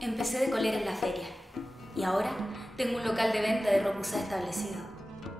Empecé de colera en la feria y ahora tengo un local de venta de ropa establecido.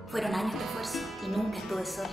Fueron años de esfuerzo y nunca estuve sola.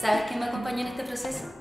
¿Sabes quién me acompañó en este proceso?